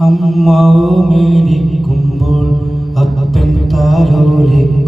അമ്മാവുമേരിക്കുമ്പോൾ അപ്പൻ താലോലിക്കുമ്പോൾ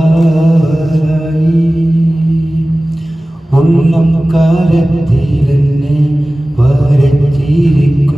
കാവലായി ഉള്ളം കാലത്തിലെന്നെ വരച്ചിരിക്കുന്നതാം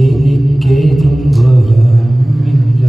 എനിക്കേതും ഭയമില്ല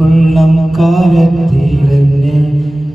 ഉള്ളം കാലത്തിലെന്നെ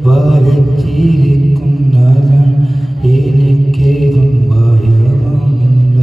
വരച്ചിരിക്കുന്നതാം എനിക്കേതും ഭയമില്ല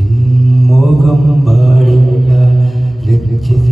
എൻ മോഹം പാടില്ല ലക്ഷ്യത്തിനായി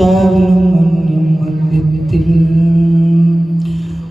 മുന്നും മധ്യത്തിൽ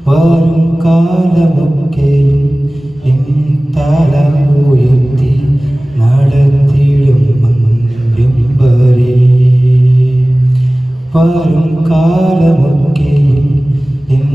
വരും കാലമൊക്കെയും എൻ തല ഉയർത്തി നടത്തിയിടും വരും കാലമൊക്കെയും എൻ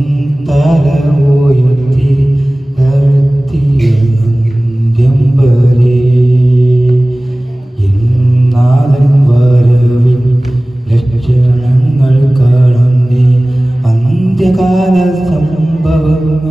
സംഭവങ്ങളായി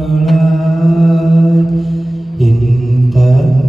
എന്താ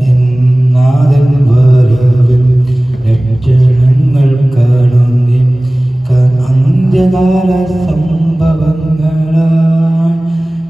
എന്നാഥൻ വരവിൻ ലക്ഷണങ്ങൾ കാണുന്നേ അന്ത്യകാല സംഭവങ്ങളായി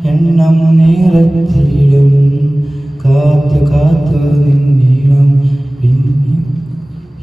എണ്ണം നിറച്ചിടും. കാത്തു കാത്തു നിന്നിടം.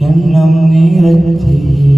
എണ്ണം നിറച്ചിടും.